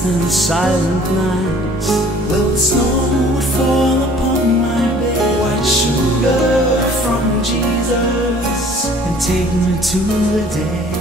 less than silent nights. The snow would fall upon my bed, white sugar from Jesus, and take me to the day.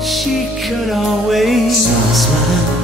She could always smile.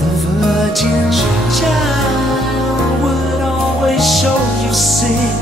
The virgin child would always show you sin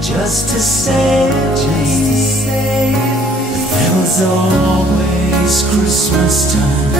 just to save me. There was always Christmas time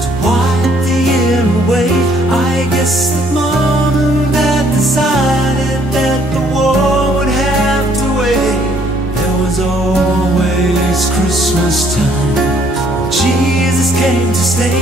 to wipe the year away. I guess the mom and dad decided that the war would have to wait. There was always Christmas time. Jesus came to stay.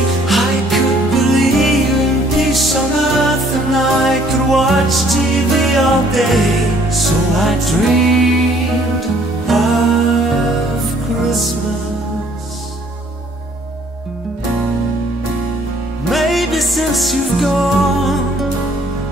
I could believe in peace on earth, and I could watch TV all day. So I dreamed of Christmas. Since you've gone,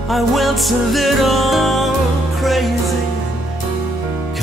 I went a little crazy.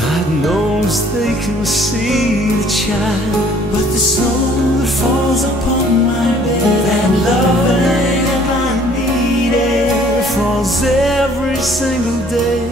God knows they can see the child, but the snow that falls upon my bed, that loving I need it, falls every single day.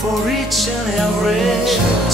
For each and every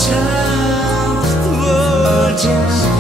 child, Virgin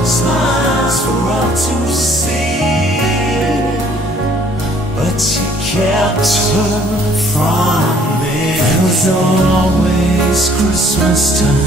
Christmas time